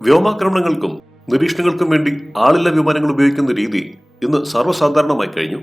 വ്യോമാക്രമണങ്ങൾക്കും നിരീക്ഷണങ്ങൾക്കും വേണ്ടി ആളില്ല വിമാനങ്ങൾ ഉപയോഗിക്കുന്ന രീതി ഇന്ന് സർവസാധാരണമായി കഴിഞ്ഞു.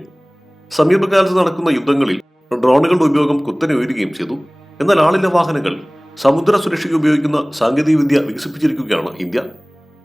സമീപകാലത്ത് നടക്കുന്ന യുദ്ധങ്ങളിൽ ഡ്രോണുകളുടെ ഉപയോഗം കുത്തനെ ഉയരുകയും ചെയ്തു. എന്നാൽ ആളില്ല വാഹനങ്ങൾ സമുദ്ര സുരക്ഷയ്ക്ക് ഉപയോഗിക്കുന്ന സാങ്കേതികവിദ്യ വികസിപ്പിച്ചിരിക്കുകയാണ് ഇന്ത്യ.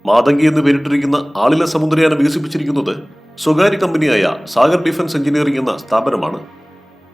മാതങ്കി എന്ന് പേരിട്ടിരിക്കുന്ന ആളില്ല സമുദ്രയാനം വികസിപ്പിച്ചിരിക്കുന്നത് സ്വകാര്യ കമ്പനിയായ സാഗർ ഡിഫൻസ് എഞ്ചിനീയറിംഗ് എന്ന സ്ഥാപനമാണ്.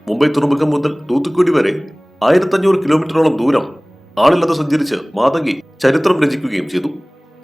മുംബൈ തുറമുഖം മുതൽ തൂത്തുക്കുടി വരെ ആയിരത്തഞ്ഞൂറ് കിലോമീറ്ററോളം ദൂരം ആളില്ലാതെ സഞ്ചരിച്ച് മാതങ്കി ചരിത്രം രചിക്കുകയും ചെയ്തു.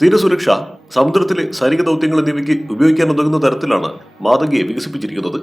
തീരസുരക്ഷ സമുദ്രത്തിലെ സൈനിക ദൗത്യങ്ങൾ എന്നിവയ്ക്ക് ഉപയോഗിക്കാൻ ഉതകുന്ന തരത്തിലാണ് മാതങ്കിയെ വികസിപ്പിച്ചിരിക്കുന്നത്.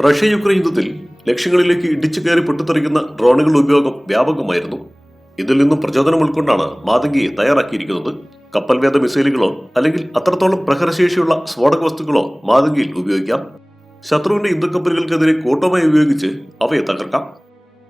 റഷ്യ യുക്രൈൻ യുദ്ധത്തിൽ ലക്ഷ്യങ്ങളിലേക്ക് ഇടിച്ചു കയറി പൊട്ടിത്തെറിക്കുന്ന ഡ്രോണുകളുടെ ഉപയോഗം വ്യാപകമായിരുന്നു. ഇതിൽ നിന്നും പ്രചോദനം ഉൾക്കൊണ്ടാണ് മാതങ്കിയെ തയ്യാറാക്കിയിരിക്കുന്നത്. കപ്പൽ വേദ മിസൈലുകളോ അല്ലെങ്കിൽ അത്രത്തോളം പ്രഹരശേഷിയുള്ള സ്ഫോടക വസ്തുക്കളോ മാതങ്കിയിൽ ഉപയോഗിക്കാം. ശത്രുവിന്റെ യുദ്ധക്കപ്പലുകൾക്കെതിരെ കൂട്ടമായി ഉപയോഗിച്ച് അവയെ തകർക്കാം.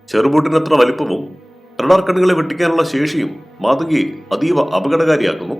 ചെറുബോട്ടിനത്ര വലിപ്പവും റഡാർ കണ്ണുകളെ വെട്ടിക്കാനുള്ള ശേഷിയും മാതൃകയെ അതീവ അപകടകാരിയാക്കുന്നു.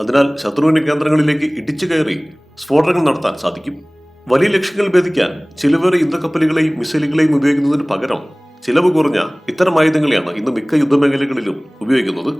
അതിനാൽ ശത്രുവിന്റെ കേന്ദ്രങ്ങളിലേക്ക് ഇടിച്ചു കയറി സ്ഫോടനങ്ങൾ നടത്താൻ സാധിക്കും. വലിയ ലക്ഷ്യങ്ങൾ ഭേദിക്കാൻ ചിലവേറെ യുദ്ധക്കപ്പലുകളെയും മിസൈലുകളെയും ഉപയോഗിക്കുന്നതിന് പകരം ചിലവ് കുറഞ്ഞ ഇത്തരം ആയുധങ്ങളെയാണ് ഇന്ന് മിക്ക യുദ്ധമേഖലകളിലും ഉപയോഗിക്കുന്നത്.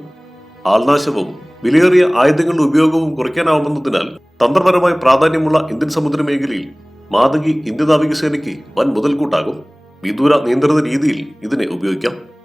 ആൾനാശവും വിലയേറിയ ആയുധങ്ങളുടെ ഉപയോഗവും കുറയ്ക്കാനാവുന്നതിനാൽ തന്ത്രപരമായ പ്രാധാന്യമുള്ള ഇന്ത്യൻ സമുദ്ര മേഖലയിൽ മാതകി ഇന്ത്യൻ നാവികസേനയ്ക്ക് വൻ മുതൽക്കൂട്ടാകും. വിദൂര നിയന്ത്രിത രീതിയിൽ ഇതിനെ ഉപയോഗിക്കാം.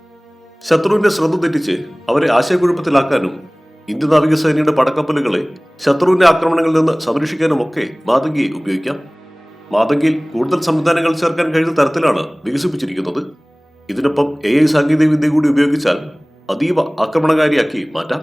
ശത്രുവിന്റെ ശ്രദ്ധ തെറ്റിച്ച് അവരെ ആശയക്കുഴപ്പത്തിലാക്കാനും ഇന്ത്യൻ നാവികസേനയുടെ പടക്കപ്പലുകളെ ശത്രുവിന്റെ ആക്രമണങ്ങളിൽ നിന്ന് സംരക്ഷിക്കാനുമൊക്കെ മാതങ്കിയെ ഉപയോഗിക്കാം. മാതങ്കിയിൽ കൂടുതൽ സംവിധാനങ്ങൾ ചേർക്കാൻ കഴിയുന്ന തരത്തിലാണ് വികസിപ്പിച്ചിരിക്കുന്നത്. ഇതിനൊപ്പം എ ഐ സാങ്കേതികവിദ്യ കൂടി ഉപയോഗിച്ചാൽ അതീവ ആക്രമണകാരിയാക്കി മാറ്റാം.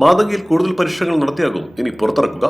മാതങ്കിയിൽ കൂടുതൽ പരീക്ഷണങ്ങൾ നടത്തിയാകും ഇനി പുറത്തിറക്കുക.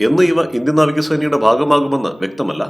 എന്ന് ഇവ ഇന്ത്യൻ നാവികസേനയുടെ ഭാഗമാകുമെന്ന് വ്യക്തമല്ല.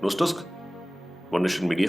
News desk media.